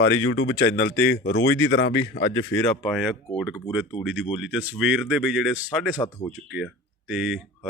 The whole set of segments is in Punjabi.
ਸਾਰੀ YouTube ਚੈਨਲ ਤੇ ਰੋਜ਼ ਦੀ ਤਰ੍ਹਾਂ ਵੀ ਅੱਜ ਫੇਰ ਆਪਾਂ ਆਏ ਆ ਕੋਟਕਪੂਰੇ ਤੂੜੀ ਦੀ ਬੋਲੀ ਤੇ ਸਵੇਰ ਦੇ ਵੀ ਜਿਹੜੇ 7:30 ਹੋ ਚੁੱਕੇ ਆ ਤੇ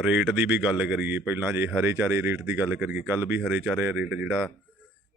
ਰੇਟ ਦੀ ਵੀ ਗੱਲ ਕਰੀਏ, ਪਹਿਲਾਂ ਜੇ ਹਰੇ ਚਾਰੇ ਰੇਟ ਦੀ ਗੱਲ ਕਰੀਏ ਕੱਲ ਵੀ ਹਰੇ ਚਾਰੇ ਰੇਟ ਜਿਹੜਾ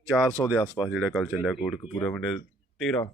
400 ਦੇ ਆਸ-ਪਾਸ ਜਿਹੜਾ ਕੱਲ ਚੱਲਿਆ ਕੋਟਕਪੂਰਾ ਮੰਡੇ 13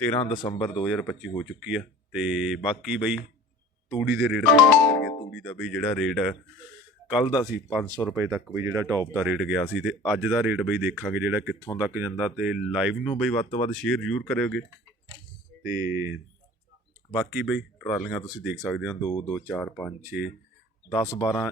13 ਦਸੰਬਰ 2025 ਹੋ ਚੁੱਕੀ ਆ ਤੇ ਬਾਕੀ ਬਈ ਤੂੜੀ ਦੇ ਰੇਟ ਦੀ ਗੱਲ ਕਰੀਏ, ਤੂੜੀ ਦਾ ਵੀ ਜਿਹੜਾ ਰੇਟ ਹੈ ਕੱਲ ਦਾ ਸੀ 500 ਰੁਪਏ ਤੱਕ ਵੀ ਜਿਹੜਾ ਟੌਪ ਦਾ ਰੇਟ ਗਿਆ ਸੀ ਤੇ ਅੱਜ ਦਾ ਰੇਟ ਬਈ ਦੇਖਾਂਗੇ ਜਿਹੜਾ ਕਿੱਥੋਂ ਤੱਕ ਜਾਂਦਾ ਤੇ ਲਾਈਵ ਨੂੰ ਬਈ ਵੱਧ ਤੋਂ ਵੱਧ ਸ਼ੇਅਰ ਜ਼ਰੂਰ ਕਰਿਓਗੇ। ਤੇ ਬਾਕੀ ਬਈ ਟਰਾਲੀਆਂ ਤੁਸੀਂ ਦੇਖ ਸਕਦੇ ਹੋ 2 2 4 5 6 10 12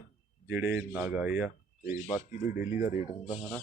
ਜਿਹੜੇ ਨਗ ਆਏ ਆ ਤੇ ਬਾਕੀ ਬਈ ਡੇਲੀ ਦਾ ਰੇਟ ਹੁੰਦਾ ਹਨਾ।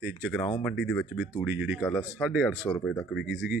ਤੇ ਜਗਰਾਉਂ ਮੰਡੀ ਦੇ ਵਿੱਚ ਵੀ ਤੂੜੀ ਜਿਹੜੀ ਕੱਲ 850 ਰੁਪਏ ਤੱਕ ਵਿਕੀ ਸੀਗੀ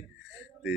ਤੇ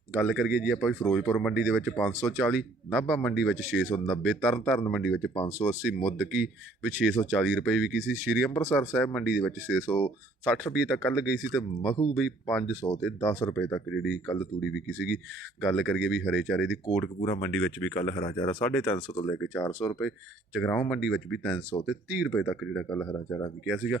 ਗੱਲ ਕਰੀਏ ਜੀ ਆਪਾਂ ਵੀ ਫਿਰੋਜ਼ਪੁਰ ਮੰਡੀ ਦੇ ਵਿੱਚ 540 ਨਾਭਾ ਮੰਡੀ ਵਿੱਚ 690 ਤਰਨਤਾਰਨ ਮੰਡੀ ਵਿੱਚ 580 ਮੁੱਦਕੀ ਵਿੱਚ 640 ਰੁਪਏ ਵਿਕੀ ਸੀ, ਸ਼੍ਰੀ ਅੰਮ੍ਰਿਤਸਰ ਸਾਹਿਬ ਮੰਡੀ ਦੇ ਵਿੱਚ 660 ਰੁਪਏ ਤੱਕ ਕੱਲ ਗਈ ਸੀ ਤੇ ਮਖੂ ਵੀ 500 ਤੇ 10 ਰੁਪਏ ਤੱਕ ਜਿਹੜੀ ਕੱਲ ਤੂੜੀ ਵਿਕੀ ਸੀਗੀ। ਗੱਲ ਕਰੀਏ ਵੀ ਹਰੇ ਚਾਰੇ ਦੀ, ਕੋਟਕਪੂਰਾ ਮੰਡੀ ਵਿੱਚ ਵੀ ਕੱਲ ਹਰਾ ਚਾਰਾ 350 ਤੋਂ ਲੈ ਕੇ 400 ਰੁਪਏ, ਜਗਰਾਉਂ ਮੰਡੀ ਵਿੱਚ ਵੀ 300 ਤੇ 30 ਰੁਪਏ ਤੱਕ ਜਿਹੜਾ ਕੱਲ ਹਰਾ ਚਾਰਾ ਵਿਕਿਆ ਸੀਗਾ।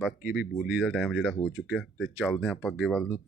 ਬਾਕੀ ਵੀ ਬੋਲੀ ਦਾ ਟਾਈਮ ਜਿਹੜਾ ਹੋ ਚੁੱਕਿਆ ਤੇ ਚੱਲਦੇ ਹਾਂ ਆਪਾਂ ਅੱਗੇ ਵੱਲ ਨੂੰ।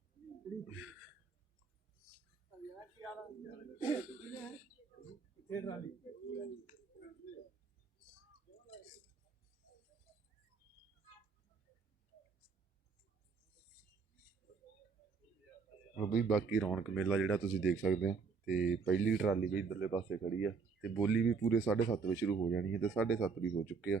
ਬਈ, ਬਾਕੀ ਰੌਣਕ ਮੇਲਾ ਜਿਹੜਾ ਤੁਸੀਂ ਦੇਖ ਸਕਦੇ ਹੋ ਤੇ ਪਹਿਲੀ ਟਰਾਲੀ ਵੀ ਇਧਰਲੇ ਪਾਸੇ ਖੜੀ ਆ ਤੇ ਬੋਲੀ ਵੀ ਪੂਰੇ 7:30 ਵਜੇ ਸ਼ੁਰੂ ਹੋ ਜਾਣੀ ਹੈ ਤੇ 7:30 ਵੀ ਹੋ ਚੁੱਕੇ ਆ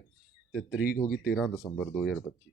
ਤੇ ਤਰੀਕ ਹੋ ਗਈ 13 ਦਸੰਬਰ 2025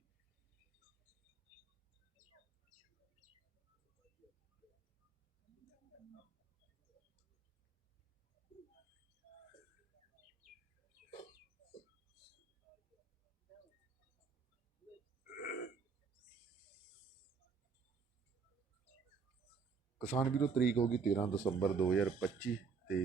ਕਿਸਾਨ ਵੀਰੋ ਤਰੀਕ ਹੋ ਗਈ 13 ਦਸੰਬਰ 2025 ਤੇ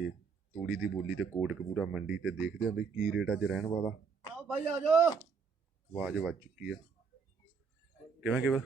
ਤੂੜੀ ਦੀ ਬੋਲੀ ਤੇ ਕੋਟਕਪੂਰਾ ਮੰਡੀ ਤੇ ਦੇਖਦੇ ਆਂ ਬਈ ਕੀ ਰੇਟ ਅੱਜ ਰਹਿਣ ਵਾਲਾ। ਆਓ ਭਾਈ ਆ ਜਾਓ। ਆਵਾਜ਼ ਵੱਜ ਚੁੱਕੀ ਆ। ਕਿਵੇਂ ਕਿਵੇਂ?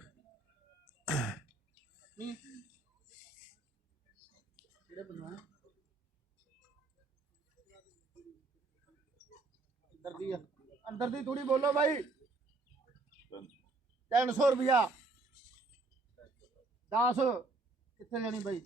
ਕਿਹੜੇ ਬਣਵਾ ਅੰਦਰ ਦੀ ਆ। ਅੰਦਰ ਦੀ ਥੋੜੀ ਬੋਲੋ ਭਾਈ 300 ਰੁਪਿਆ 10 ਕਿੱਥੇ ਲੈਣੀ ਬਾਈ?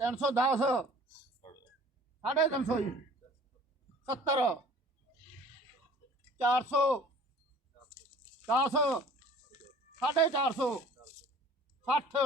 310 350 ਜੀ। 70 400 10 450 60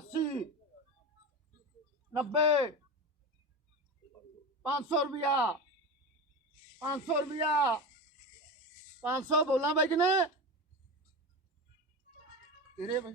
80 90 500 ਰੁਪਿਆ 500 ਰੁਪਿਆ 500 ਬੋਲਾਂ ਬਾਈ ਕਿਨੇ? ਤੇਰੇ ਬਾਈ।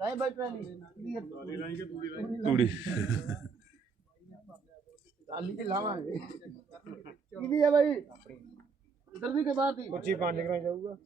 ਨਹੀਂ ਬਾਈ ਟਰਾਲੀ। ਤੂੜੀ। ਟਰਾਲੀ ਤੇ ਲਾਵਾਂਗੇ। ਕਿਹਦੀ ਹੈ ਬਾਈ? ਇਧਰ ਦੀ ਕੇ ਬਾਹਰ ਦੀ? ਪੱਚੀ ਪੰਜ ਗਰਾਂ ਜਾਊਗਾ।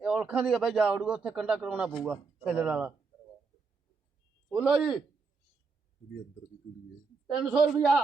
ਇਹ ਔਲਖਾਂ ਦੀ ਹੈ ਬਾਈ ਜਾ ਉੜੂਗਾ ਉੱਥੇ ਕੰਡਾ ਕਰਾਉਣਾ ਪਊਗਾ ਸੈਲਰ ਵਾਲਾ। ਬੋਲੋ ਜੀ। ਵੀ ਅੰਦਰ ਦੀ ਤੂੜੀ ਹੈ। 300 ਰੁਪਿਆ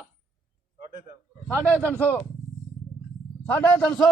ਸਾਢੇ 300 ਸਾਢੇ 300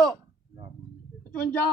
55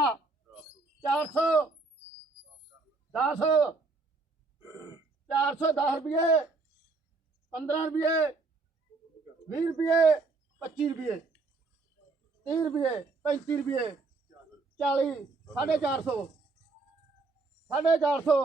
400 10 410 ਰੁਪਏ 15 ਰੁਪਏ 20 ਰੁਪਏ 25 ਰੁਪਏ 30 ਰੁਪਏ 35 ਰੁਪਏ 40 ਸਾਢੇ 400 ਸਾਢੇ 400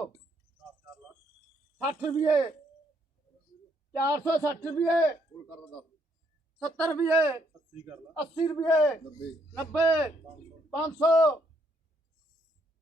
60 ਰੁਪਏ 460 ਰੁਪਏ 70 ਰੁਪਏ 80 ਰੁਪਏ 90 500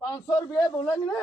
500 ਰੁਪਏ ਬੋਲਾਂਗੇ ਨਾ।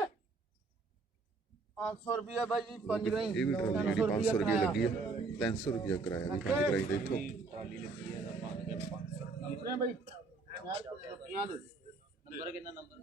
500 ਰੁਪਏ ਬਾਈ ਜੀ ਪੰਜ ਗਈ ਇਹ ਵੀ ਟਰਾਲੀ ਜਿਹੜੀ 500 ਰੁਪਏ ਲੱਗੀ ਆ 300 ਰੁਪਏ ਕਿਰਾਇਆ ਵੀ ਪੰਜ ਕਰਾਈ ਦਾ ਇੱਥੋਂ ਆਪਣੇ ਬਾਈ ਯਾਰ ਰੁਪਈਆਂ ਦੇ ਨੰਬਰ ਕਿੰਨਾ ਨੰਬਰ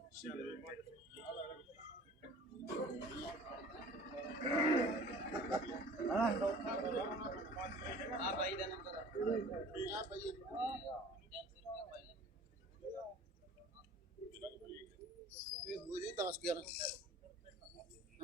10 11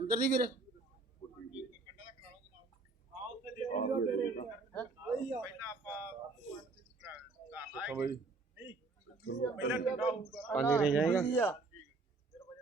ਅੰਦਰ ਦੀ ਵੀਰੇ। ਪੰਜ ਗਰੇ ਜਾਏਗਾ?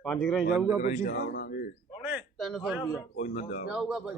ਪੰਜ ਗਰੇ ਜਾਊਗਾ ਪੁੱਛੀ। 300 ਰੁਪਿਆ ਕੋਈ ਨਾ ਜਾਊਗਾ ਬਾਈ।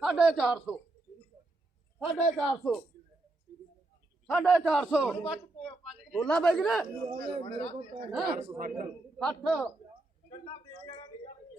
ਸਾਢੇ 400 ਸਾਢੇ 400 ਸਾਢੇ 400 ਬੋਲਾ ਬਾਈ ਜੀ 60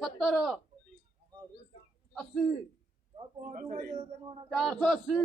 70 80 480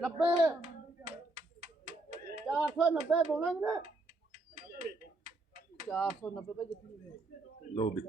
90 490 ਬੋਲਾਂਗੇ ਨਾ 490 ਭਾਈ ਕਿੱਥੇ ਲੋ ਵੀ,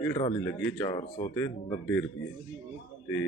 ਇਹ ਟਰਾਲੀ ਲੱਗੀ ਹੈ 400 ਤੇ 90 ਰੁਪਏ। ਤੇ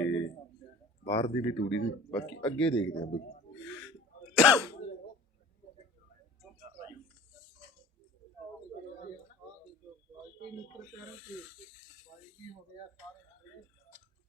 ਬਾਹਰ ਦੀ ਵੀ ਤੂੜੀ ਦੀ ਬਾਕੀ ਅੱਗੇ ਦੇਖਦੇ ਆ ਬਈ।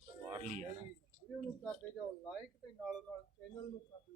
ਮਾਰ ਲਈ ਯਾਰ ਵੀਡੀਓ ਨੂੰ ਕਰਦੇ ਜਾਓ ਲਾਈਕ ਤੇ ਨਾਲੋਂ ਨਾਲ ਚੈਨਲ ਨੂੰ ਕਰ ਦਿਓ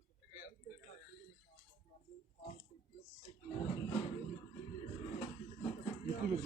ਇੱਧਰ ਨੂੰ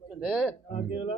ਝੰਡੇ ਅੱਗੇ ਵਾਲਾ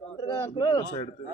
ਅੰਦਰ ਦਾ ਅੰਕਲ ਸਾਈਡ ਤੇ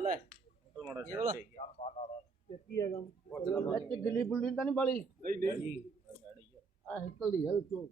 ਇੱਥੇ ਗਿੱਲੀ ਬੁੱਲੀ ਤਾਂ ਨਹੀਂ ਬਾਲੀ? ਆ ਨਿਕਲਦੀ ਹੈ ਵਿੱਚੋਂ।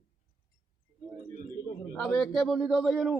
ਆ ਵੇਖ ਕੇ ਬੋਲੀ ਦੋ ਬਈ ਇਹਨੂੰ।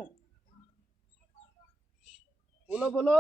ਬੋਲੋ ਬੋਲੋ।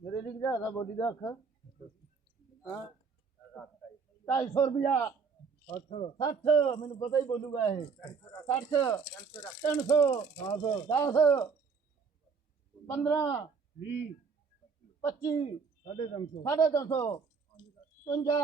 ਮੇਰੇ ਲਈ ਕਿਹਦਾ ਬੋਲੀ ਦਾ ਅੱਖ? ਹਾਂ। 250 ਰੁਪਿਆ 60 60 ਮੈਨੂੰ ਪਤਾ ਹੀ ਬੋਲੂਗਾ ਇਹ। 60 300 10 10 15 20 25 ਸਾਢੇ 300 ਸਾਢੇ 300 55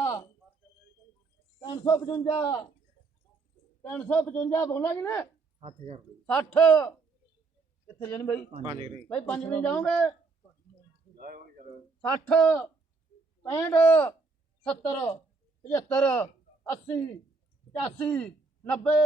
355 355 ਬੋਲਾਂਗੇ ਨਾ 60 ਕਿੱਥੇ ਜਾਣੀ ਬਾਈ? ਪੰਜ ਬਾਈ ਪੰਜ ਨਹੀਂ ਜਾਓਗੇ? 60 65 70 75 80 85 90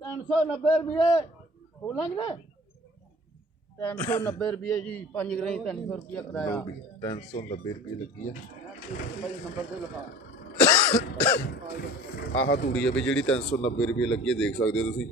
390 ਰੁਪਏ ਬੋਲਾਂਗੇ ਨਾ 390 ਰੁਪਏ ਜੀ 5 ਗ੍ਰਾਈ 300 ਰੁਪਏ ਕਿਰਾਇਆ। ਲੋ ਵੀ 390 ਰੁਪਏ ਲੱਗੀ ਆ। ਭਾਈ ਨੰਬਰ ਤੇ ਲਿਖਾ। ਆਹ ਤੂੜੀ ਆ ਵੀ ਜਿਹੜੀ 390 ਰੁਪਏ ਲੱਗੀ ਹੈ ਦੇਖ ਸਕਦੇ ਹੋ ਤੁਸੀਂ।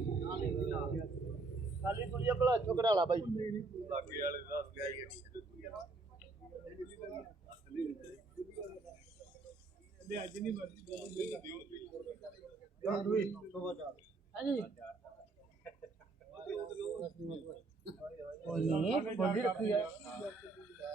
ਖਾਲੀ ਦੁਨੀਆ ਭਲਾ ਝਗੜਾ ਲਾ ਬਾਈ। ਹਾਂਜੀ। ਨਹੀਂ ਬੰਦੀ ਰੱਖੀ ਹੈ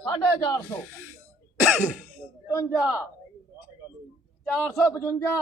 ਸਾਢੇ 400 55 455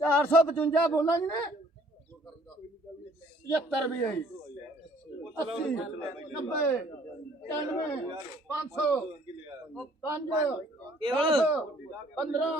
455 ਬੋਲਾਂਗੇ ਨਾ। 75 ਵੀ ਆਈ 80 90 95 500 5 15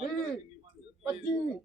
20 25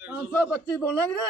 525 ਬੋਲਾਂਗੇ ਨਾ।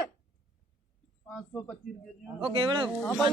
525 ਰੁਪਏ ਜੀ ਉਹ ਕੇਵਲ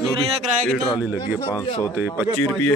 ਗਰੇ ਦਾ ਕਿਰਾਇਆ ਇਹ ਕਿੰਨਾ ਟਰਾਲੀ ਲੱਗੀ ਹੈ 500 ਤੇ 25 ਰੁਪਏ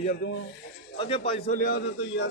ਯਾਰ ਤੂੰ ਅੱਗੇ 500 ਲਿਆ ਤੇ ਤੂੰ ਯਾਰ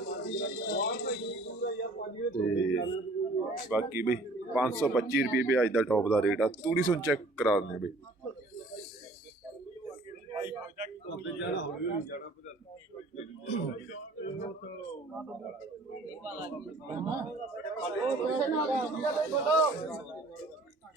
ਤੇ ਬਾਕੀ ਬਈ 525 ਰੁਪਏ ਵੀ ਅੱਜ ਦਾ ਟੌਪ ਦਾ ਰੇਟ ਆ ਤੂੜੀ ਸੁਣ ਚੈੱਕ ਕਰਾ ਦਿੰਦੇ ਬਈ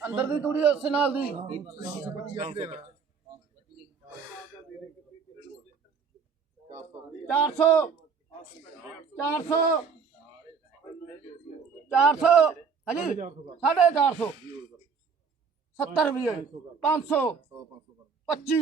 ਅੰਦਰ ਦੀ ਤੂੜੀ, ਉਸੇ ਨਾਲ ਦੀ। ਚਾਰ ਸੌ ਚਾਰ ਸੌ ਚਾਰ ਸੌ, ਹਾਂਜੀ, ਸਾਢੇ ਚਾਰ ਸੌ। ਸੱਤਰ ਵੀ ਹੈ ਪੰਜ ਸੌ, ਪੱਚੀ।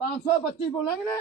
ਪੰਜ ਸੌ ਪੱਚੀ ਬੋਲਾਂਗੇ ਨਾ?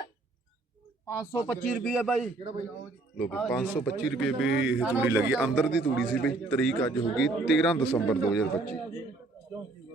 ਪੰਜ ਸੌ ਪੱਚੀ ਰੁਪਏ ਬਾਈ। ਲੋ ਵੀ 525 ਰੁਪਏ ਵੀ ਇਹ ਤੂੜੀ ਲੱਗੀ। ਅੰਦਰ ਦੀ ਤੂੜੀ ਸੀ ਬਈ ਤਰੀਕ ਅੱਜ ਹੋ ਗਈ 13 ਦਸੰਬਰ 2025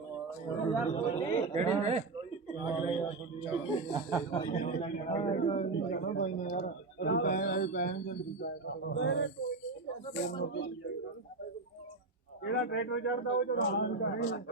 ਜਿਹੜਾ ਟਰੈਕਟਰ ਚੜਦਾ ਉਹ ਚੜਾਉਣਾ।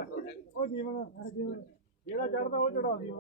ਉਹ ਜੀਵਨ ਜੀਵਨ। ਜਿਹੜਾ ਚੜਦਾ ਉਹ ਚੜਾਉਂਦੀ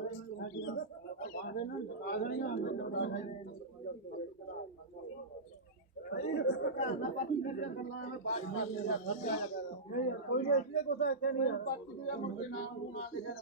ਕੋਈ ਨਹੀਂ ਕੁਛ ਇੱਥੇ ਨਹੀਂ ਪਾਰਟੀ ਦੇ ਮੁੰਡੇ ਨਾਮ ਨੂੰ ਨਾ ਲਿਖਿਆ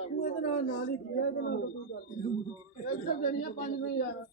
ਤੂੰ ਇਹਦੇ ਨਾਲ ਨਾਲ ਹੀ ਕੀਆ ਇਹਦੇ ਨਾਲ ਤਾਂ ਤੂੰ ਕਰ ਇੱਥੇ ਦੇਣੀਆਂ ਪੰਜ ਨਹੀਂ ਯਾਰ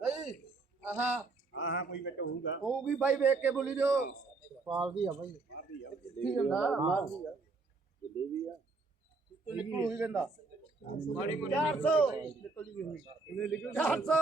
ਭਾਈ ਆਹਾਂ। ਹਾਂ ਹਾਂ ਕੋਈ ਵਿੱਚ ਹੋਊਗਾ। ਉਹ ਵੀ ਬਾਈ ਵੇਖ ਕੇ ਬੋਲੀ ਦਿਓ। ਪਾਲਦੀ ਆ ਬਾਈ। ਕੀ ਹੁੰਦਾ ਮਾਰਦੀ ਆ। ਜਿੱਦੇ ਵੀ ਆ ਨਿਕਲੂ ਹੀ ਕਹਿੰਦਾ 400 400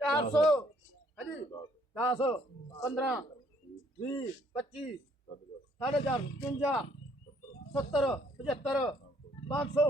400 ਹਾਂਜੀ। 10 15 20 25 ਸਾਢੇ ਚਾਰ 55 70 75 500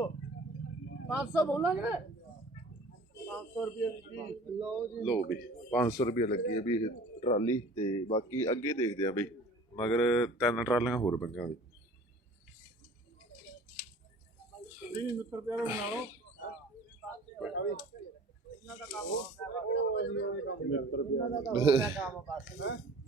500 ਬੋਲਾਂਗੇ ਨਾ? 500 ਰੁਪਏ ਦੀ ਲਓ ਜੀ। ਲੋ ਵੀ 500 ਰੁਪਏ ਲੱਗੀ ਹੈ ਵੀ ਇਹ ਟਰਾਲੀ ਤੇ ਬਾਕੀ ਅੱਗੇ ਦੇਖਦੇ ਆ ਬਈ ਮਗਰ ਤਿੰਨ ਟਰਾਲੀਆਂ ਹੋਰ ਪੰਗਾ ਵੀ ਨਹੀਂ ਮਿੱਤਰ ਪਿਆਰੋ ਬਣਾ ਲਓ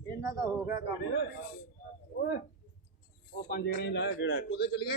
ਇਹਨਾਂ ਦਾ ਹੋ ਗਿਆ ਕੰਮ। ਉਹ ਪੰਜ ਗਰੇ ਲਾਇਆ ਜਿਹੜਾ ਉਹਦੇ ਚਲੀਏ?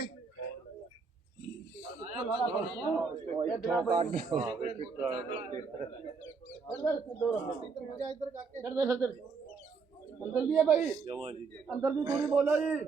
ਅੰਦਰ ਵੀ ਹੈ ਭਾਈ ਅੰਦਰ ਵੀ ਪੂਰੀ ਬੋਲੋ ਜੀ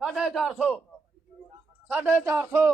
ਸਾਢੇ ਚਾਰ ਸੌ ਸਾਢੇ ਚਾਰ ਸੌ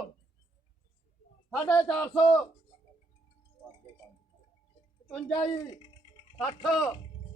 ਸਾਢੇ ਚਾਰ ਸੌ ਪਚਵੰਜਾ ਜੀ 60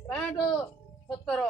65 70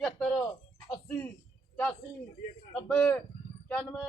75 80 85 90 95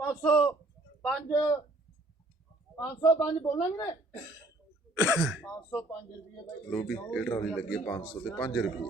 500 5 505 ਬੋਲਾਂਗੇ ਨੇ? 505 ਰੁਪਏ ਬਾਈ। ਲੋ ਵੀ ਇਹ ਟਰਾਲੀ ਲੱਗੀ ਹੈ 500 ਤੇ 5 ਰੁਪਏ।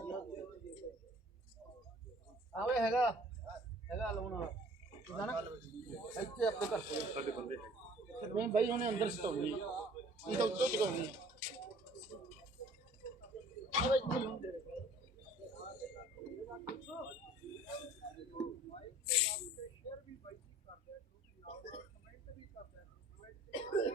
ਆਵੇ ਹੈਗਾ ਹੈਗਾ ਲਾਉਣ ਵਾਲਾ ਆ ਨਾ? ਇੱਥੇ ਆਪਣੇ ਘਰ ਕੋਲ। ਸਾਡੇ ਬੰਦੇ ਨਹੀਂ ਬਾਈ ਉਹਨੇ ਅੰਦਰ ਸਟਾਉਣੀ ਇਹ ਤਾਂ ਉੱਤੋਂ ਚਕਾਉਣੀ ਆ। ਬਾਈ ਇੱਥੇ ਲਾਉਣ ਦੇ।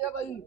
ਆ ਬਾਈ?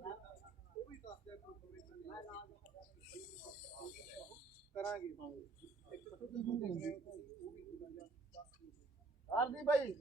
ਆਰਦੀ ਬਾਈ।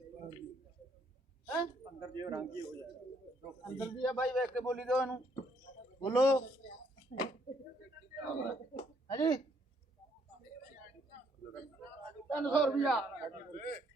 ਹੈ? ਅੰਦਰ ਜੇ ਰੰਗ ਹੀ ਹੋ ਜਾਏ ਅੰਦਰ ਦੀ ਆ ਬਾਈ ਵੇਖ ਕੇ ਬੋਲੀ ਦਿਓ ਇਹਨੂੰ। ਬੋਲੋ। ਹਾਂਜੀ। 300 ਰੁਪਿਆ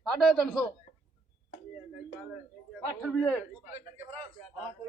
ਸਾਢੇ 300 60 ਰੁਪਏ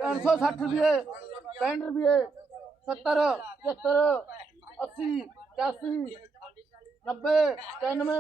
360 ਰੁਪਏ 65 ਰੁਪਏ 70 75 80 85 90 99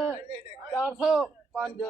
400 5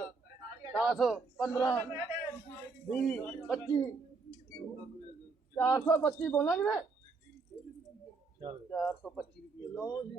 10 15 20 25 425 ਬੋਲਾਂਗੇ ਨੇ 425 ਰੁਪਏ। ਲਓ ਜੀ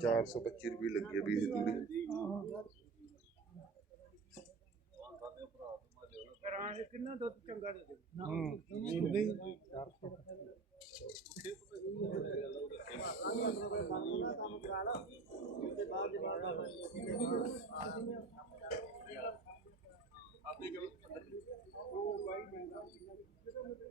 425 ਰੁਪਏ ਲੱਗੀ ਹੈ ਵੀ ਇਹ ਤੂੜੀ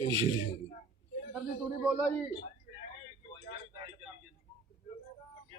ਜਲਦੀ ਤੂੜੀ ਬੋਲੋ ਜੀ।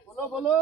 ਬੋਲੋ ਬੋਲੋ।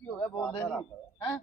ਕੀ ਹੋਇਆ ਬੋਲਦੇ ਨਹੀਂ? ਹੈ?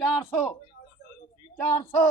400 400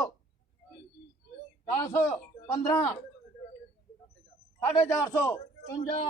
10 15 ਸਾਢੇ 400 55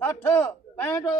60 65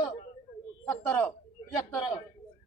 70 75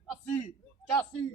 80 85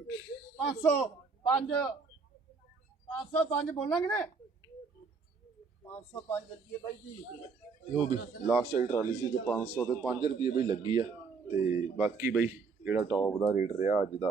500 5 505 ਬੋਲਾਂਗੇ ਨੇ। 505 ਰੁਪਏ ਬਾਈ ਜੀ। ਲੋ ਵੀ ਲਾਸਟ ਵਾਲੀ ਟਰਾਲੀ ਸੀ ਤੇ 500 ਤੇ 5 ਰੁਪਏ ਬਈ ਲੱਗੀ ਆ। ਤੇ ਬਾਕੀ ਬਈ, ਜਿਹੜਾ ਟੌਪ ਦਾ ਰੇਟ ਰਿਹਾ ਅੱਜ ਦਾ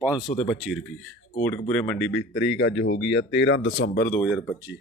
500 ਤੇ 25 ਰੁਪਏ। ਕੋਟਕਪੂਰੇ ਮੰਡੀ ਵੀ ਤਰੀਕ ਅੱਜ ਹੋ ਗਈ ਆ 13 ਦਸੰਬਰ 2025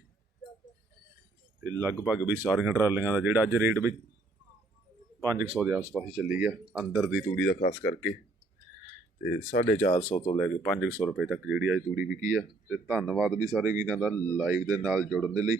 ਤੇ ਲਗਭਗ ਵੀ ਸਾਰੀਆਂ ਟਰਾਲੀਆਂ ਦਾ ਜਿਹੜਾ ਅੱਜ ਰੇਟ ਬਈ 500 ਦੇ ਆਸ-ਪਾਸ ਹੀ ਚੱਲੀ ਗਿਆ ਅੰਦਰ ਦੀ ਤੂੜੀ ਦਾ ਖਾਸ ਕਰਕੇ। ਤੇ 450 ਤੋਂ ਲੈ ਕੇ 500 ਰੁਪਏ ਤੱਕ ਜਿਹੜੀ ਅੱਜ ਤੂੜੀ ਵਿਕੀ ਆ। ਤੇ ਧੰਨਵਾਦ ਵੀ ਸਾਰੇ ਵੀਰਾਂ ਦਾ ਲਾਈਵ ਦੇ ਨਾਲ ਜੁੜਨ ਦੇ ਲਈ।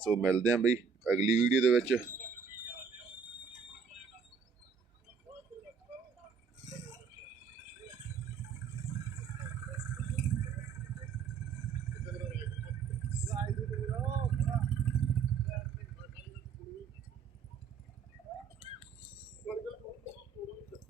ਸੋ ਮਿਲਦੇ ਆਂ ਬਈ ਅਗਲੀ ਵੀਡੀਓ ਦੇ ਵਿੱਚ।